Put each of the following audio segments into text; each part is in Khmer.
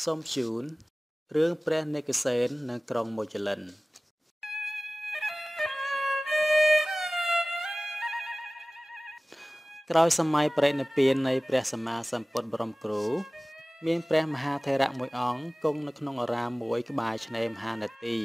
សូមជូនរឿងព្រះនេកសេននៅក្រុងមូចលិនក្រោយសម័យបរិនិព្វាននៃព្រះសម្មាសម្ពុទ្ធបរមគ្រូ មានព្រះមហាថេរៈមួយអង្គគង់នៅក្នុងអារាមមួយក្បែរឆ្នេរមហានទី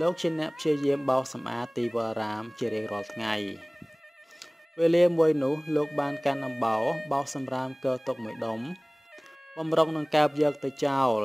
លោកជាអ្នកព្យាយាមបោសសម្អាតទីវត្តអារាមជារៀងរាល់ថ្ងៃវេលាមួយនោះលោកបានកាន់អំបោបោសសម្រាមកើទុកមួយដុំ បំរុងនឹងកើបយកទៅចោល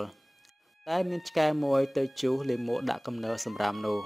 តែមានឆ្កែមួយទៅជុះលាមកដាក់កំណើសម្រាមនោះ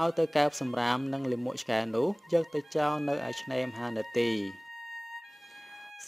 ឲ្យទៅកើបសម្រាមនិងលាមកឆ្កែនោះយកទៅចោលនៅឯឆ្នេរមហានទី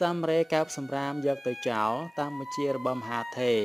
សាមរេកើបសម្រាមយកទៅចោលតាមបញ្ជារបស់មហាថេរ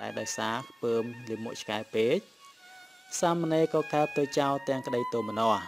តែដោយសារខ្ពើមលាមកឆ្កែពេកសាមណេរក៏កើបទៅចោលទាំងក្តីទោមនស្ស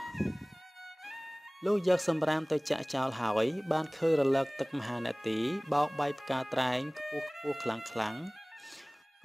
លោកយកសម្រាមទៅចាក់ចោលហើយ បានឃើញរលកទឹកមហានទីបោកបាយផ្កាត្រែងខ្ពស់ខ្ពស់ខ្លាំងខ្លាំង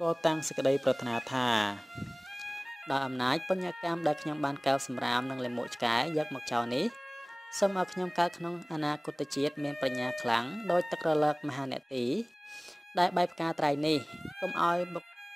ក៏តាំងសេចក្តីប្រាថ្នាថាដោយអំណាចបញ្ញាកម្មដែលខ្ញុំបានកោសម្រាមនិងលិមួកឆ្កែយកមកចោលនេះសូមឲ្យខ្ញុំកើតក្នុងអនាគតជាតិមានប្រាជ្ញាខ្លាំងដោយទឹករលកមហានទីដែលបែបផ្កាត្រៃនេះកុំឲ្យ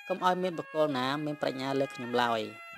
កុំឲ្យមានបុគ្គលណាមានប្រាជ្ញាលើខ្ញុំឡើយ។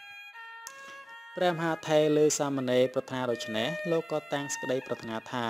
ព្រះមហាថេរលើសាមណេរប្រាថ្នាដូច្នេះលោកក៏តាំងសេចក្តីប្រាថ្នាថា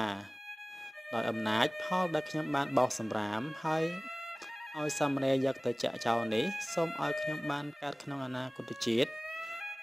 ដោយអំណាចផលដែលខ្ញុំបានបោសសម្រាមហើយឲ្យសាមណេរយកទៅចាក់ចោលនេះសូមឲ្យខ្ញុំបានកើតក្នុងអនាគតជាតិ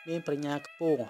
មានប្រាជ្ញាខ្ពស់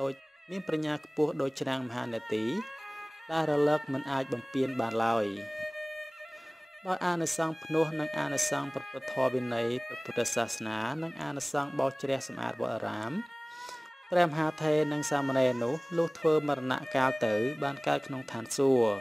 ដោយមានប្រាជ្ញាខ្ពស់ដោយច្រាំងមហានទីដែលរលឹកមិនអាចបំពេញបានឡើយដោយអានិសង្ឃភ្នោះនិងអានិសង្ឃប្រពុទ្ធធម៌វិន័យពុទ្ធសាសនា និងអានិសង្ឃបោជ្រះសម្អាតវត្តអារាម ព្រះមហាថេរនិងសាមណេរនោះលុះធ្វើមរណកាលទៅ បានកើតក្នុងឋានសួគ៌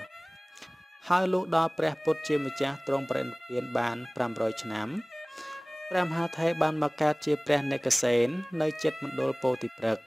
ហើយលុះដល់ព្រះពុទ្ធជាម្ចាស់ទ្រង់ប្រណិពានបាន500ឆ្នាំព្រះមហាថេរបានមកកើតជាព្រះនេកសេននៅចិត្តមណ្ឌលពោធិព្រឹក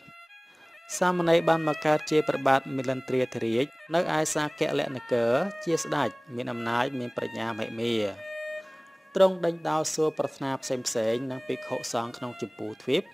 សាមណេរបានមកកើតជាព្រះបាទមិលន្ទ្រាធរាជនៅឯសាកលនគរជាស្ដេចមានអំណាចមានប្រាជ្ញាមហិមាទ្រង់ដេញដោលសួរប្រាថ្នាផ្សេងផ្សេងនឹងភិក្ខុសង្ឃក្នុងចម្ពោះទ្វីប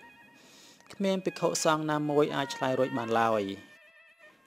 គ្មានភិក្ខុសង្ឃណាមួយអាចឆ្លើយរួចបានឡើយ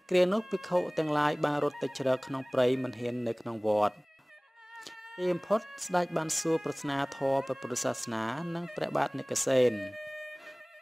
គ្រានោះភិក្ខុទាំងឡាយបានរត់ទៅជ្រកក្នុងព្រៃមិនហ៊ាននៅក្នុងវត្តទីបំផុតស្ដេចបានសួរប្រស្នាធរព្រះពុទ្ធសាសនានិងព្រះបាទនិកសេន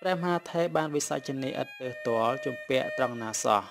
ព្រះមហាថេរបានវិសាចនីឥតទើសទាល់ជំពាក់ត្រង់ណាសោះ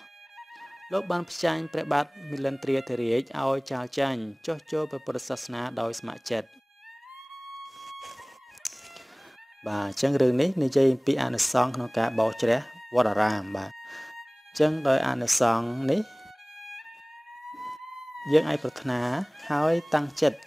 លោកបានផ្ចាញ់ព្រះបាទមិលន្ទ្រាធិរាជឲ្យចាលចាញ់ចុះចូលព្រះពុទ្ធសាសនាដោយស្ម័គ្រចិត្ត បាទអញ្ចឹងរឿងនេះនិយាយអំពីអនុសង្ឃក្នុងការបោសជ្រះវត្តអារាមបាទអញ្ចឹងដោយអនុសង្ឃនេះយើងអាចប្រាថ្នាហើយតាំងចិត្ត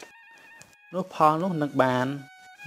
នោះផលនោះនឹងបាន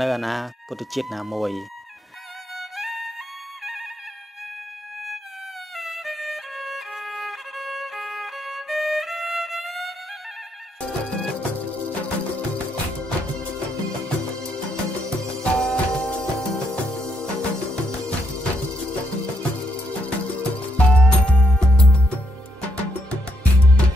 នៅអនាគតជាតិណាមួយ